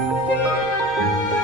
oh